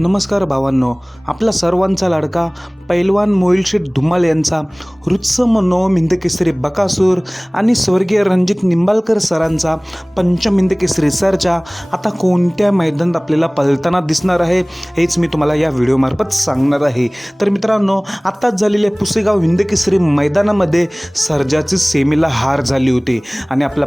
नमस्कार भावांनो आपला सर्वांचा लाडका पैलवान मोईलशेठ धुमाल यांचा हृत्सम नवम हिंदकेसरी बकासूर आणि स्वर्गीय रणजित निंबाळकर सरांचा पंचम हिंदकेसरी सरच्या आता कोणत्या मैदानात आपल्याला पलताना दिसणार आहे हेच मी तुम्हाला या व्हिडिओमार्फत सांगणार आहे. तर मित्रांनो आत्ताच झालेल्या पुसेगाव हिंदकेसरी मैदानामध्ये सर्जाची सेमीला हार झाली होती आणि आपला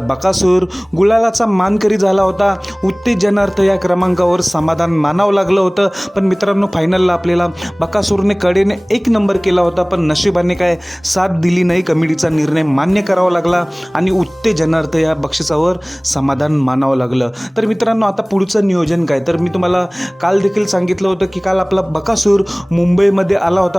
बकासूर गुलालाचा मानकरी झाला होता. उत्तेजनार्थ या क्रमांकावर समाधान मानावं लागलं होतं. पण मित्रांनो फायनलला आपल्याला बकासूरने कडेने एक नंबर केला होता पण नशिबाने काय साथ दिली नाही. कमिटीचा निर्णय मान्य करावा लागला आणि उत्तेजनार्थ या बक्षिसावर समाधान मानावं लागलं. तर मित्रांनो आता पुढचं नियोजन काय? तर मी तुम्हाला काल देखील सांगितलं होतं की काल आपला बकासूर मुंबईमध्ये आला होता.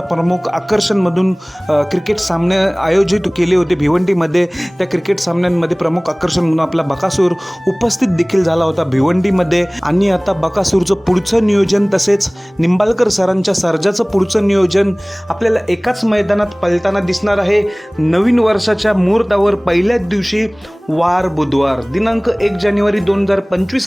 प्रमुख आकर्षणमधून क्रिकेट सामने आयोजित केले होते. भिवंडीमध्ये त्या क्रिकेट सामन्यांमध्ये प्रमुख आकर्षण म्हणून आपला बकासूर उपस्थित देखील झाला होता भिवंडीमध्ये. आणि आता बकासूरचं पुढचं नियोजन तसे तसेच निंबाळकर सरांच्या सर्जाचं पुढचं नियोजन आपल्याला एकाच मैदानात पलताना दिसणार आहे. नवीन वर्षाच्या मुहूर्तावर पहिल्याच दिवशी वार बुधवार दिनांक एक जानेवारी दोन हजार पंचवीस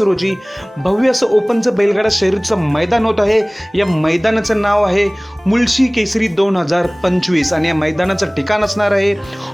रोजी भव्य असं ओपनचं बैलगाडा शर्यतीचं मैदान होत आहे. या मैदानाचं नाव आहे मुळशी केसरी दोन हजार पंचवीस आणि या मैदानाचं ठिकाण असणार आहे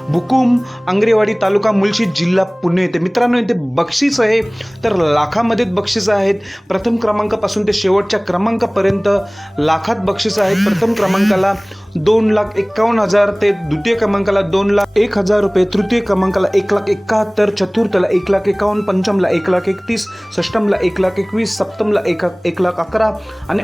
भुकुम आंग्रेवाडी तालुका मुळशी जिल्हा पुणे. येथे मित्रांनो इथे बक्षीस आहे. तर लाखामध्ये बक्षीस आहेत. प्रथम क्रमांकापासून ते शेवटच्या क्रमांक क्रमांकापर्यंत लाखात बक्षीस आहेत प्रथम क्रमांकाला दोन लाख एक्कावन्न हजार ते द्वितीय क्रमांकाला दोन लाख एक हजार रुपये तृतीय क्रमांकाला एक लाख एकाहत्तर चतुर्थला एक लाख एकावन्न पंचमला एक लाख एकतीस षष्टमला एक लाख एकवीस सप्तमला एक एक लाख अकरा आणि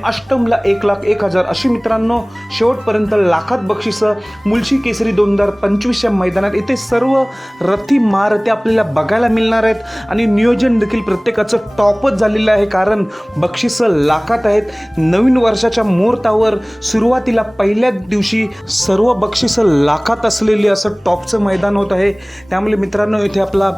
अष्टमला एक लाख एक हजार. अशी मित्रांनो शेवटपर्यंत लाखात बक्षिसं मुळशी केसरी दोन हजार पंचवीसच्या मैदानात. इथे सर्व रथी महारथी आपल्याला बघायला मिळणार आहेत आणि नियोजन देखील प्रत्येकाचं टॉपच झालेलं आहे कारण बक्षिसं लाखात आहेत. नवीन वर्षाच्या मुहूर्तावर सुरुवातीला पहिल्या पहिल्याच दिवशी सर्व बक्षिसं लाखात असलेली असं टॉपचं मैदान होत आहे. त्यामुळे मित्रांनो इथे आपला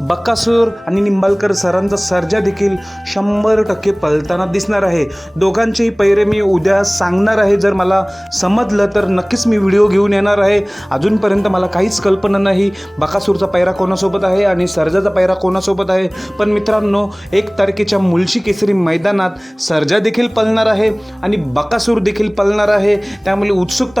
बक्कासूर आणि निंबाळकर सरांचा सर्जा देखील शंभर टक्के पळताना दिसणार आहे. दोघांचेही पैरे मी उद्या सांगणार आहे. जर मला समजलं तर नक्कीच मी व्हिडिओ घेऊन येणार आहे. अजूनपर्यंत मला काहीच कल्पना नाही. बकासूरचा पैरा कोणासोबत आहे आणि सर्जाचा पैरा कोणासोबत आहे? पण मित्रांनो एक तारखेच्या मुलशी केसरी मैदानात सर्जा देखील पळणार आहे आणि बकासूर देखील पळणार आहे. त्यामुळे उत्सुकता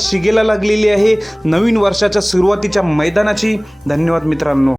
शिगेला लागलेली आहे नवीन वर्षाच्या सुरुवातीच्या मैदानाची. धन्यवाद मित्रांनो.